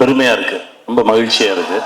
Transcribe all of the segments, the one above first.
பெருமையாக இருக்குது ரொம்ப மகிழ்ச்சியாக இருக்குது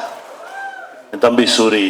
என் தம்பி சூரி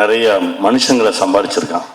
நிறைய மனுஷங்களை சம்பாதிச்சிருக்கான்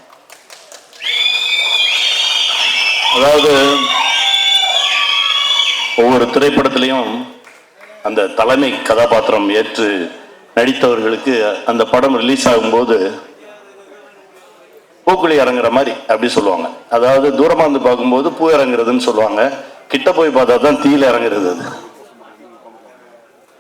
அதாவது ஒவ்வொரு திரைப்படத்திலையும் அந்த தலைமை கதாபாத்திரம் ஏற்று நடித்தவர்களுக்கு அந்த படம் ரிலீஸ் ஆகும்போது பூக்குழி இறங்குற மாதிரி அப்படி சொல்லுவாங்க. அதாவது தூரமாக இருந்து பார்க்கும்போது பூ இறங்குறதுன்னு சொல்லுவாங்க. கிட்ட போய் பார்த்தா தான் தீயில இறங்குறது அது.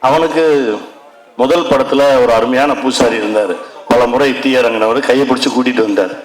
அவனுக்கு முதல் படத்தில் ஒரு அருமையான பூசாரி இருந்தார். பல முறை தீயரங்கினவர் கையை பிடிச்சி கூட்டிகிட்டு வந்தார்.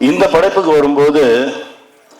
இந்த படைப்புக்கு வரும்போது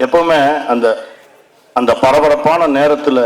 எப்பவுமே அந்த அந்த பரபரப்பான நேரத்தில்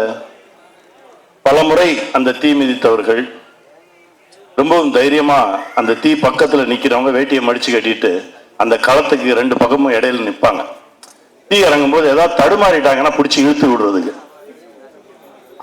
பல முறை அந்த தீ மிதித்தவர்கள் ரொம்பவும் தைரியமாக அந்த தீ பக்கத்தில் நிற்கிறவங்க வேட்டியை மடித்து கட்டிட்டு அந்த களத்துக்கு ரெண்டு பக்கமும் இடையில நிற்பாங்க தீ இறங்கும் போது ஏதாவது தடுமாறிட்டாங்கன்னா பிடிச்சி இழுத்து விடுறதுக்கு.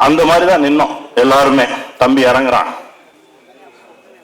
அந்த மாதிரி தான் நின்னோம். எல்லாருமே தம்பி இறங்குறான்.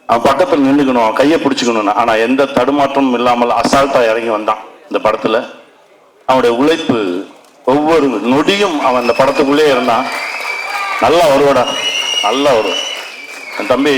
அவன் பக்கத்தில் நின்றுக்கணும் கையை பிடிச்சிக்கணும்னு. ஆனால் எந்த தடுமாற்றமும் இல்லாமல் அசால்ட்டாக இறங்கி வந்தான் இந்த படத்தில். அவனுடைய உழைப்பு ஒவ்வொரு நொடியும் அவன் அந்த படத்துக்குள்ளே இருந்தான். நல்லா வருவாடா நல்லா வரும் என் தம்பி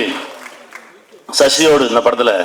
சசியோடு இந்த படத்தில்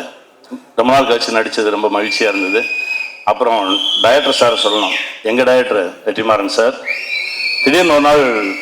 ரொம்ப நாள் கழிச்சு நடித்தது ரொம்ப மகிழ்ச்சியாக இருந்தது. அப்புறம் டைரக்டர் சார் சொல்லணும். எங்கள் டைரக்டர் வெற்றிமாறன் சார் திடீர்னு ஒரு நாள்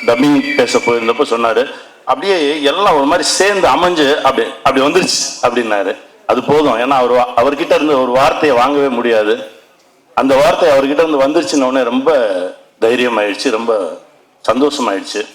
டப்பிங் பேச போயிருந்தப்போ சொன்னாரு அப்படியே எல்லாம் ஒரு மாதிரி சேர்ந்து அமைஞ்சு அப்படி அப்படி வந்துருச்சு அப்படின்னாரு. அது போதும். ஏன்னா அவர் வா- அவர்கிட்ட இருந்து ஒரு வார்த்தையை வாங்கவே முடியாது. அந்த வார்த்தை அவர்கிட்ட இருந்து வந்துருச்சுன்ன உடனே ரொம்ப தைரியம் ஆயிடுச்சு ரொம்ப சந்தோஷம் ஆயிடுச்சு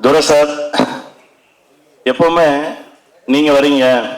துரை சார் எப்பவுமே நீங்க வரீங்க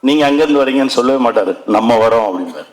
நீங்க அங்கிருந்து வரீங்கன்னு சொல்லவே மாட்டாரு. நம்ம வரோம் அப்படிம்பாரு.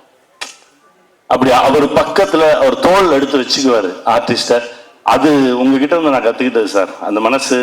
அப்படி அவர் பக்கத்துல அவர் தோல் எடுத்து வச்சுக்குவாரு ஆர்டிஸ்ட அது உங்ககிட்ட இருந்து நான் கத்துக்கிட்டது சார். அந்த மனசு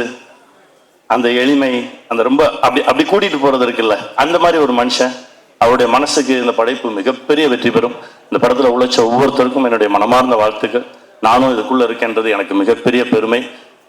அந்த எளிமை அந்த ரொம்ப அப்படி அப்படி கூட்டிட்டு போறது இருக்குல்ல அந்த மாதிரி ஒரு மனுஷன் அவருடைய மனசுக்கு இந்த படைப்பு மிகப்பெரிய வெற்றி பெறும். இந்த படத்துல உழைச்ச ஒவ்வொருத்தருக்கும் என்னுடைய மனமார்ந்த வாழ்த்துக்கள். நானும் இதுக்குள்ள இருக்கேன்றது எனக்கு மிகப்பெரிய பெருமை.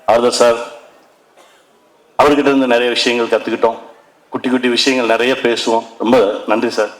அதுதான் சார் அவர்கிட்ட இருந்து நிறைய விஷயங்கள் கத்துக்கிட்டோம். குட்டி குட்டி விஷயங்கள் நிறைய பேசுவோம். ரொம்ப நன்றி சார்.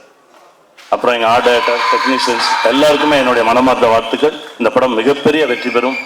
அப்புறம் எங்க ஆர்ட் டைரக்டர் டெக்னீஷியன்ஸ் எல்லாருக்குமே என்னுடைய மனமார்ந்த வாழ்த்துக்கள். இந்த படம் மிகப்பெரிய வெற்றி பெறும்.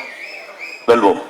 Vuelvo.